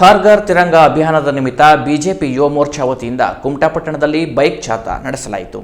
ಹರ್ ತಿರಂಗ ಅಭಿಯಾನದ ನಿಮಿತ್ತ ಬಿಜೆಪಿ ಯುವ ಮೋರ್ಚಾ ವತಿಯಿಂದ ಕುಮಟಾಪಟ್ಟಣದಲ್ಲಿ ಬೈಕ್ ಜಾಥಾ ನಡೆಸಲಾಯಿತು.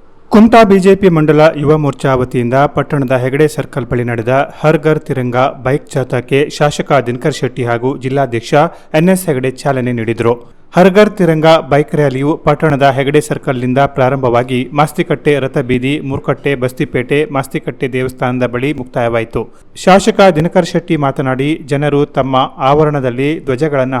ಕುಮಟಾ ಬಿಜೆಪಿ ಮಂಡಲ ಯುವ ಮೋರ್ಚಾ ವತಿಯಿಂದ ಪಟ್ಟಣದ ಹೆಗಡೆ ಸರ್ಕಲ್ ಬಳಿ ನಡೆದ ಹರ್ ಘರ್ ತಿರಂಗ ಬೈಕ್ ಜಾಥಾಕ್ಕೆ ಶಾಸಕ ದಿನಕರ್ ಶೆಟ್ಟಿ ಹಾಗೂ ಜಿಲ್ಲಾಧ್ಯಕ್ಷ ಎನ್ಎಸ್ ಹೆಗಡೆ ಚಾಲನೆ ನೀಡಿದರು. ಹರ್ ಘರ್ ತಿರಂಗ ಬೈಕ್ ರ್ಯಾಲಿಯು ಪಟ್ಟಣದ ಹೆಗಡೆ ಸರ್ಕಲ್ನಿಂದ ಪ್ರಾರಂಭವಾಗಿ ಮಾಸ್ತಿಕಟ್ಟೆ ರಥಬೀದಿ ಮೂರ್ಕಟ್ಟೆ, ಬಸ್ತಿಪೇಟೆ, ಮಾಸ್ತಿಕಟ್ಟೆ ದೇವಸ್ಥಾನದ ಬಳಿ ಮುಕ್ತಾಯವಾಯಿತು. ಶಾಸಕ ದಿನಕರ್ ಶೆಟ್ಟಿ ಮಾತನಾಡಿ, ಜನರು ತಮ್ಮ ಆವರಣದಲ್ಲಿ ಧ್ವಜಗಳನ್ನು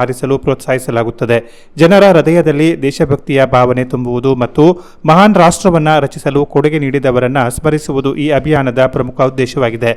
ಹಾರಿಸಲು ಪ್ರೋತ್ಸಾಹಿಸಲಾಗುತ್ತದೆ. ಜನರ ಹೃದಯದಲ್ಲಿ ದೇಶಭಕ್ತಿಯ ಭಾವನೆ ತುಂಬುವುದು ಮತ್ತು ಮಹಾನ್ ರಾಷ್ಟ್ರವನ್ನು ರಚಿಸಲು ಕೊಡುಗೆ ನೀಡಿದವರನ್ನು ಸ್ಮರಿಸುವುದು ಈ ಅಭಿಯಾನದ ಪ್ರಮುಖ ಉದ್ದೇಶವಾಗಿದೆ.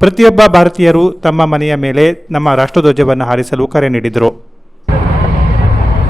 ಪ್ರತಿಯೊಬ್ಬ ಭಾರತೀಯರು ತಮ್ಮ ಮನೆಯ ಮೇಲೆ ನಮ್ಮ ರಾಷ್ಟ್ರಧ್ವಜವನ್ನು ಹಾರಿಸಲು ಕರೆ ನೀಡಿದರು.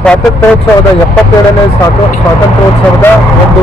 ಸ್ವಾತಂತ್ರ್ಯೋತ್ಸವದ ಎಪ್ಪತ್ತೇಳನೇ ಸ್ವಾತ, ಸ್ವಾತಂತ್ರ್ಯೋತ್ಸವದ ಒಂದು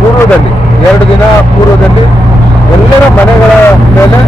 ಪೂರ್ವದಲ್ಲಿ, ಎರಡು ದಿನ ಪೂರ್ವದಲ್ಲಿ ಎಲ್ಲರ ಮನೆಗಳ ಮೇಲೆ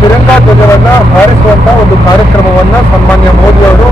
ತಿರಂಗಾ ಧ್ವಜವನ್ನು ಹಾರಿಸುವಂಥ ಒಂದು ಕಾರ್ಯಕ್ರಮವನ್ನು ಸನ್ಮಾನ್ಯ ಮೋದಿಯವರು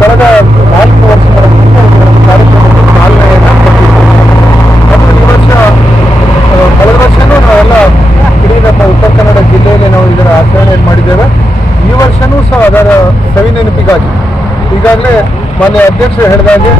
ಕಳೆದ ನಾಲ್ಕು ವರ್ಷಗಳ ಕಾರ್ಯಕ್ರಮಕ್ಕೆ ಚಾಲನೆಯನ್ನು ಕೊಟ್ಟಿದ್ದರು. ಈ ವರ್ಷ ಕಳೆದ ವರ್ಷವೂ ನಾವೆಲ್ಲ ಇಡೀ ನಮ್ಮ ಉತ್ತರ ಕನ್ನಡ ಜಿಲ್ಲೆಯಲ್ಲಿ ನಾವು ಇದರ ಆಚರಣೆಯನ್ನು ಮಾಡಿದ್ದೇವೆ. ಈ ವರ್ಷನೂ ಸಹ ಅದರ ಸವಿ ನೆನಪಿಗಾಗಿ ಈಗಾಗಲೇ ಮಾನ್ಯ ಅಧ್ಯಕ್ಷರು ಹೇಳಿದಾಗೆ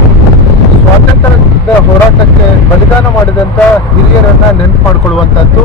ಸ್ವಾತಂತ್ರ್ಯದ ಹೋರಾಟಕ್ಕೆ ಬಲಿದಾನ ಮಾಡಿದಂಥ ಹಿರಿಯರನ್ನು ನೆನಪು ಮಾಡಿಕೊಳ್ಳುವಂಥದ್ದು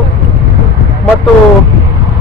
ಮತ್ತು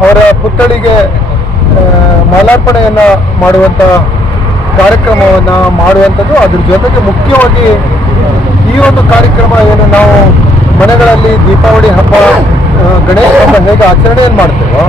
ಅವರ ಪುತ್ಥಳಿಗೆ ಮಾಲಾರ್ಪಣೆಯನ್ನು ಮಾಡುವಂಥ ಕಾರ್ಯಕ್ರಮವನ್ನು ಮಾಡುವಂಥದ್ದು ಅದ್ರ ಜೊತೆಗೆ ಮುಖ್ಯವಾಗಿ ಈ ಒಂದು ಕಾರ್ಯಕ್ರಮ ಏನು ನಾವು ಮನೆಗಳಲ್ಲಿ ದೀಪಾವಳಿ ಹಬ್ಬ ಗಣೇಶ ಹಬ್ಬ ಹೇಗೆ ಆಚರಣೆಯನ್ನು ಮಾಡ್ತೇವೋ,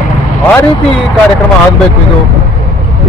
ಆ ರೀತಿ ಈ ಕಾರ್ಯಕ್ರಮ ಆಗಬೇಕು ಇದು.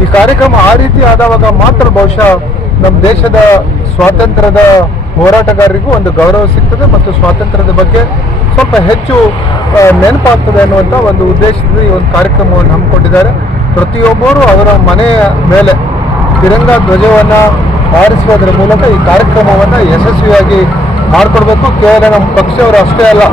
ಈ ಕಾರ್ಯಕ್ರಮ ಆ ರೀತಿ ಆದವಾಗ ಮಾತ್ರ ಬಹುಶಃ ನಮ್ಮ ದೇಶದ ಸ್ವಾತಂತ್ರ್ಯದ ಹೋರಾಟಗಾರರಿಗೂ ಒಂದು ಗೌರವ ಸಿಗ್ತದೆ ಮತ್ತು ಸ್ವಾತಂತ್ರ್ಯದ ಬಗ್ಗೆ ಸ್ವಲ್ಪ ಹೆಚ್ಚು ನೆನಪಾಗ್ತದೆ ಅನ್ನುವಂಥ ಒಂದು ಉದ್ದೇಶದಿಂದ ಈ ಒಂದು ಕಾರ್ಯಕ್ರಮವನ್ನು ಹಮ್ಮಿಕೊಂಡಿದ್ದಾರೆ. ಪ್ರತಿಯೊಬ್ಬರು ಅವರ ಮನೆಯ ಮೇಲೆ ತಿರಂಗ ಧ್ವಜವನ್ನು ಹಾರಿಸುವುದರ ಮೂಲಕ ಈ ಕಾರ್ಯಕ್ರಮವನ್ನು ಯಶಸ್ವಿಯಾಗಿ ಮಾಡಿಕೊಡ್ಬೇಕು. ಕೇವಲ ನಮ್ಮ ಪಕ್ಷವರು ಅಷ್ಟೇ ಅಲ್ಲ,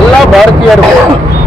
ಎಲ್ಲ ಭಾರತೀಯರು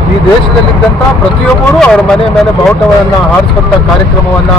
ಈ ದೇಶದಲ್ಲಿದ್ದಂಥ ಪ್ರತಿಯೊಬ್ಬರು ಅವರ ಮನೆ ಮೇಲೆ ಬಾವುಟವನ್ನು ಹಾರಿಸುವಂಥ ಕಾರ್ಯಕ್ರಮವನ್ನು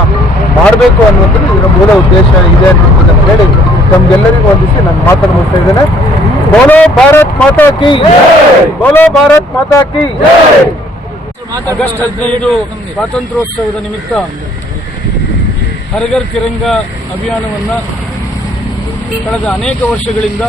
ಮಾಡಬೇಕು ಅನ್ನುವಂಥದ್ದು ಇದರ ಮೂಲ ಉದ್ದೇಶ ಇದೆ ಅನ್ನುವಂಥದ್ದನ್ನು ಹೇಳಿ ತಮ್ಗೆಲ್ಲರಿಗೂ ಒಂದಿಸಿ ನಾನು ಮಾತನ್ನು ಮುಗಿಸ್ತಾ ಇದ್ದೇನೆ. ಬೋಲೋ ಭಾರತ್ ಮಾತಾ ಕಿ ಬೋಲೋ ಭಾರತ್ ಮಾತಾ ಕಿ ಆಗಸ್ಟ್ ಹದಿನೈದು ಸ್ವಾತಂತ್ರ್ಯೋತ್ಸವದ ನಿಮಿತ್ತ ಹರಗರ್ ತಿರಂಗ ಅಭಿಯಾನವನ್ನು ಕಳೆದ ಅನೇಕ ವರ್ಷಗಳಿಂದ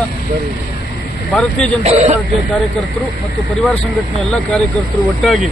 ಭಾರತೀಯ ಜನತಾ ಪಾರ್ಟಿಯ ಕಾರ್ಯಕರ್ತರು ಮತ್ತು ಪರಿವಾರ ಸಂಘಟನೆ ಎಲ್ಲ ಕಾರ್ಯಕರ್ತರು ಒಟ್ಟಾಗಿ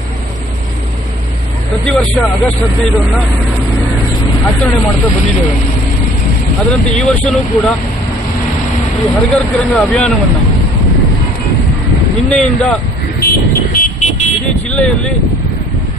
ಪ್ರತಿ ವರ್ಷ ಆಗಸ್ಟ್ ಹದಿನೈದನ್ನು ಆಚರಣೆ ಮಾಡ್ತಾ ಬಂದಿದ್ದೇವೆ. ಅದರಂತೆ ಈ ವರ್ಷವೂ ಕೂಡ ಈ ಹರ್ಗರ್ ತಿರಂಗ ಅಭಿಯಾನವನ್ನು ನಿನ್ನೆಯಿಂದ ಇಡೀ ಜಿಲ್ಲೆಯಲ್ಲಿ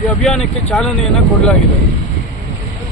ಈ ಅಭಿಯಾನಕ್ಕೆ ಚಾಲನೆಯನ್ನು ಕೊಡಲಾಗಿದೆ.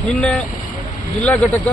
ನಿನ್ನೆ ಜಿಲ್ಲಾ ಘಟಕ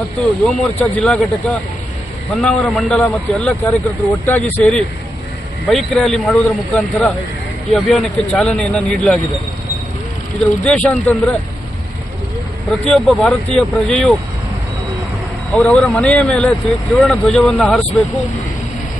ಮತ್ತು ಯುವ ಮೋರ್ಚಾ ಜಿಲ್ಲಾ ಘಟಕ ಹೊನ್ನಾವರ ಮಂಡಲ ಮತ್ತು ಎಲ್ಲ ಕಾರ್ಯಕರ್ತರು ಒಟ್ಟಾಗಿ ಸೇರಿ ಬೈಕ್ ರ್ಯಾಲಿ ಮಾಡುವುದರ ಮುಖಾಂತರ ಈ ಅಭಿಯಾನಕ್ಕೆ ಚಾಲನೆಯನ್ನು ನೀಡಲಾಗಿದೆ. ಇದರ ಉದ್ದೇಶ ಅಂತಂದರೆ ಪ್ರತಿಯೊಬ್ಬ ಭಾರತೀಯ ಪ್ರಜೆಯು ಅವರವರ ಮನೆಯ ಮೇಲೆ ತ್ರಿ- ತ್ರಿವರ್ಣ ಧ್ವಜವನ್ನು ಹಾರಿಸಬೇಕು.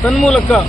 ತನ್ಮೂಲಕ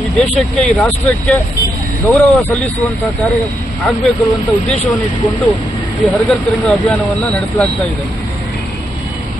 ಈ ದೇಶಕ್ಕೆ, ಈ ರಾಷ್ಟ್ರಕ್ಕೆ ಗೌರವ ಸಲ್ಲಿಸುವಂಥ ಕಾರ್ಯ ಆಗಬೇಕು ಅನ್ನುವಂಥ ಉದ್ದೇಶವನ್ನು ಇಟ್ಟುಕೊಂಡು ಈ ಹರ್ಗರ್ ತಿರಂಗ ಅಭಿಯಾನವನ್ನು ನಡೆಸಲಾಗ್ತಾ ಇದೆ.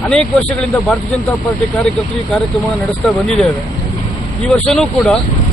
ಅನೇಕ ವರ್ಷಗಳಿಂದ ಭಾರತೀಯ ಜನತಾ ಪಾರ್ಟಿ ಕಾರ್ಯಕರ್ತರು ಈ ಕಾರ್ಯಕ್ರಮವನ್ನು ನಡೆಸ್ತಾ ಬಂದಿದ್ದೇವೆ. ಈ ವರ್ಷನೂ ಕೂಡ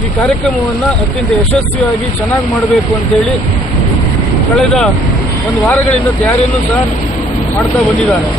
ಈ ಕಾರ್ಯಕ್ರಮವನ್ನು ಅತ್ಯಂತ ಯಶಸ್ವಿಯಾಗಿ ಚೆನ್ನಾಗಿ ಮಾಡಬೇಕು ಅಂತೇಳಿ ಕಳೆದ ಒಂದು ವಾರಗಳಿಂದ ತಯಾರಿಯನ್ನು ಸಹ ಮಾಡ್ತಾ ಬಂದಿದ್ದಾರೆ.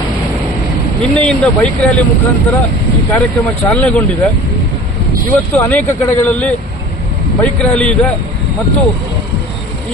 ನಿನ್ನೆಯಿಂದ ಬೈಕ್ ರ್ಯಾಲಿ ಮುಖಾಂತರ ಈ ಕಾರ್ಯಕ್ರಮ ಚಾಲನೆಗೊಂಡಿದೆ. ಇವತ್ತು ಅನೇಕ ಕಡೆಗಳಲ್ಲಿ ಬೈಕ್ ರ್ಯಾಲಿ ಇದೆ ಮತ್ತು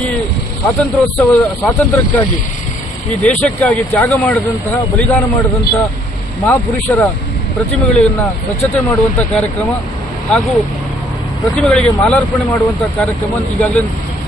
ಈ ಸ್ವಾತಂತ್ರ್ಯೋತ್ಸವ, ಸ್ವಾತಂತ್ರ್ಯಕ್ಕಾಗಿ ಈ ದೇಶಕ್ಕಾಗಿ ತ್ಯಾಗ ಮಾಡಿದಂತಹ, ಬಲಿದಾನ ಮಾಡಿದಂತಹ ಮಹಾಪುರುಷರ ಪ್ರತಿಮೆಗಳನ್ನು ಸ್ವಚ್ಛತೆ ಮಾಡುವಂಥ ಕಾರ್ಯಕ್ರಮ ಹಾಗೂ ಪ್ರತಿಮೆಗಳಿಗೆ ಮಾಲಾರ್ಪಣೆ ಮಾಡುವಂಥ ಕಾರ್ಯಕ್ರಮ ಈಗಾಗಲೇ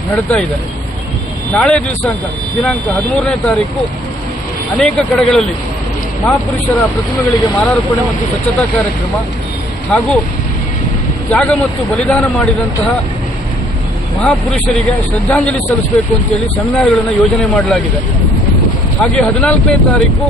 ನಡೀತಾ ಇದೆ. ನಾಳೆ ದಿವಸಾಂಕ, ದಿನಾಂಕ ಹದಿಮೂರನೇ ತಾರೀಕು, ಅನೇಕ ಕಡೆಗಳಲ್ಲಿ ಮಹಾಪುರುಷರ ಪ್ರತಿಮೆಗಳಿಗೆ ಮಾಲಾರ್ಪಣೆ ಮತ್ತು ಸ್ವಚ್ಛತಾ ಕಾರ್ಯಕ್ರಮ ಹಾಗೂ ತ್ಯಾಗ ಮತ್ತು ಬಲಿದಾನ ಮಾಡಿದಂತಹ ಮಹಾಪುರುಷರಿಗೆ ಶ್ರದ್ಧಾಂಜಲಿ ಸಲ್ಲಿಸಬೇಕು ಅಂತೇಳಿ ಸೆಮಿನಾರ್ಗಳನ್ನು ಯೋಜನೆ ಮಾಡಲಾಗಿದೆ. ಹಾಗೆ ಹದಿನಾಲ್ಕನೇ ತಾರೀಕು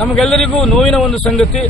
ನಮಗೆಲ್ಲರಿಗೂ ನೋವಿನ ಒಂದು ಸಂಗತಿ,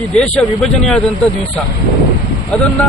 ಈ ದೇಶ ವಿಭಜನೆಯಾದಂಥ ದಿವಸ. ಅದನ್ನು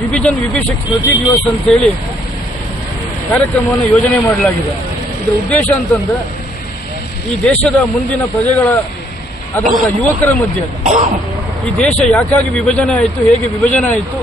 ವಿಭಜನ್ ವಿಭೀಷಕ್ ಸ್ಮೃತಿ ದಿವಸ ಅಂತೇಳಿ ಕಾರ್ಯಕ್ರಮವನ್ನು ಯೋಜನೆ ಮಾಡಲಾಗಿದೆ. ಇದರ ಉದ್ದೇಶ ಅಂತಂದ್ರೆ, ಈ ದೇಶದ ಮುಂದಿನ ಪ್ರಜೆಗಳ ಆದಂಥ ಯುವಕರ ಮಧ್ಯೆ ಈ ದೇಶ ಯಾಕಾಗಿ ವಿಭಜನೆ ಆಯಿತು, ಹೇಗೆ ವಿಭಜನೆ ಆಯಿತು,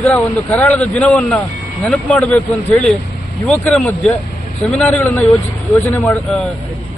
ಇದರ ಒಂದು ಕರಾಳದ ದಿನವನ್ನು ನೆನಪು ಮಾಡಬೇಕು ಅಂತ ಹೇಳಿ ಯುವಕರ ಮಧ್ಯೆ ಸೆಮಿನಾರ್ಗಳನ್ನು ಯೋಜ, ಯೋಜನೆ ಮಾಡ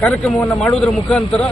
ಕಾರ್ಯಕ್ರಮವನ್ನು ಮಾಡುವುದರ ಮುಖಾಂತರ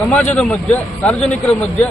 ಸಮಾಜದ ಮಧ್ಯೆ, ಸಾರ್ವಜನಿಕರ ಮಧ್ಯೆ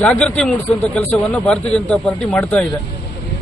ಜಾಗೃತಿ ಮೂಡಿಸುವಂಥ ಕೆಲಸವನ್ನು ಭಾರತೀಯ ಜನತಾ ಪಾರ್ಟಿ ಮಾಡ್ತಾ ಇದೆ.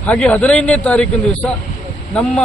ಹಾಗೆ ಹದಿನೈದನೇ ತಾರೀಕಿನ ದಿವಸ ನಮ್ಮ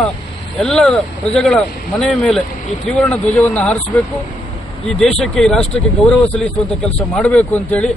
ಎಲ್ಲ ಪ್ರಜೆಗಳ ಮನೆಯ ಮೇಲೆ ಈ ತ್ರಿವರ್ಣ ಧ್ವಜವನ್ನು ಹಾರಿಸಬೇಕು. ಈ ದೇಶಕ್ಕೆ, ಈ ರಾಷ್ಟ್ರಕ್ಕೆ ಗೌರವ ಸಲ್ಲಿಸುವಂಥ ಕೆಲಸ ಮಾಡಬೇಕು ಅಂತೇಳಿ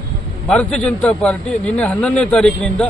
ಭಾರತೀಯ ಜನತಾ ಪಾರ್ಟಿ ನಿನ್ನೆ ಹನ್ನೊಂದನೇ ತಾರೀಕಿನಿಂದ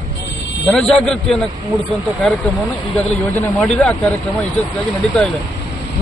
ಜನಜಾಗೃತಿಯನ್ನು ಮೂಡಿಸುವಂಥ ಕಾರ್ಯಕ್ರಮವನ್ನು ಈಗಾಗಲೇ ಯೋಜನೆ ಮಾಡಿದೆ. ಆ ಕಾರ್ಯಕ್ರಮ ಯಶಸ್ವಿಯಾಗಿ ನಡೀತಾ ಇದೆ.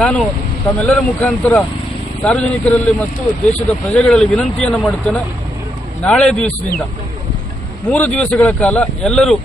ನಾನು ತಮ್ಮೆಲ್ಲರ ಮುಖಾಂತರ ಸಾರ್ವಜನಿಕರಲ್ಲಿ ಮತ್ತು ದೇಶದ ಪ್ರಜೆಗಳಲ್ಲಿ ವಿನಂತಿಯನ್ನು ಮಾಡುತ್ತೇನೆ. ನಾಳೆ ದಿವಸದಿಂದ ಮೂರು ದಿವಸಗಳ ಕಾಲ ಎಲ್ಲರೂ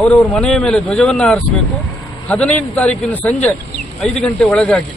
ಅವರವರ ಮನೆಯ ಮೇಲೆ ಧ್ವಜವನ್ನು ಹಾರಿಸಬೇಕು. ಹದಿನೈದು ತಾರೀಕಿನ ಸಂಜೆ ಐದು ಗಂಟೆ ಒಳಗಾಗಿ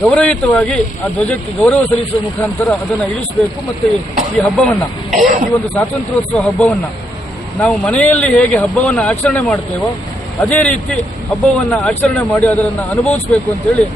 ಗೌರವಯುತವಾಗಿ ಆ ಧ್ವಜಕ್ಕೆ ಗೌರವ ಸಲ್ಲಿಸುವ ಮುಖಾಂತರ ಅದನ್ನು ಇಳಿಸಬೇಕು. ಮತ್ತು ಈ ಹಬ್ಬವನ್ನು, ಈ ಒಂದು ಸ್ವಾತಂತ್ರ್ಯೋತ್ಸವ ಹಬ್ಬವನ್ನು ನಾವು ಮನೆಯಲ್ಲಿ ಹೇಗೆ ಹಬ್ಬವನ್ನು ಆಚರಣೆ ಮಾಡ್ತೇವೋ, ಅದೇ ರೀತಿ ಹಬ್ಬವನ್ನು ಆಚರಣೆ ಮಾಡಿ ಅದನ್ನು ಅನುಭವಿಸಬೇಕು ಅಂತೇಳಿ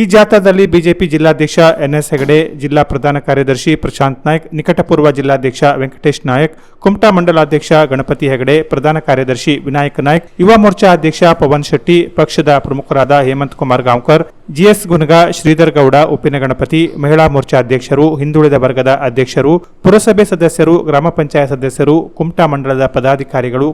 ಈ ಜಾಥಾದಲ್ಲಿ ಬಿಜೆಪಿ ಜಿಲ್ಲಾಧ್ಯಕ್ಷ ಎನ್ ಎಸ್ ಹೆಗಡೆ, ಜಿಲ್ಲಾ ಪ್ರಧಾನ ಕಾರ್ಯದರ್ಶಿ ಪ್ರಶಾಂತ್ ನಾಯ್ಕ್, ನಿಕಟಪೂರ್ವ ಜಿಲ್ಲಾಧ್ಯಕ್ಷ ವೆಂಕಟೇಶ್ ನಾಯಕ್, ಕುಮಟಾ ಮಂಡಲಾಧ್ಯಕ್ಷ ಗಣಪತಿ ಹೆಗಡೆ, ಪ್ರಧಾನ ಕಾರ್ಯದರ್ಶಿ ವಿನಾಯಕ ನಾಯ್ಕ್, ಯುವ ಮೋರ್ಚಾ ಅಧ್ಯಕ್ಷ ಪವನ್ ಶೆಟ್ಟಿ, ಪಕ್ಷದ ಪ್ರಮುಖರಾದ ಹೇಮಂತ್ ಕುಮಾರ್ ಗಾಂವ್ಕರ್, ಜಿಎಸ್ ಗುನಗ ಶ್ರೀಧರ್ ಗೌಡ, ಉಪ್ಪಿನ ಗಣಪತಿ, ಮಹಿಳಾ ಮೋರ್ಚಾ ಅಧ್ಯಕ್ಷರು, ಹಿಂದುಳಿದ ವರ್ಗದ ಅಧ್ಯಕ್ಷರು, ಪುರಸಭೆ ಸದಸ್ಯರು, ಗ್ರಾಮ ಪಂಚಾಯತ್ ಸದಸ್ಯರು, ಕುಮಟಾ ಮಂಡಲದ ಪದಾಧಿಕಾರಿಗಳು,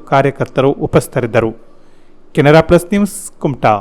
ಕಾರ್ಯಕರ್ತರು ಉಪಸ್ಥಿತರಿದ್ದರು. Canara plus news, Kumta.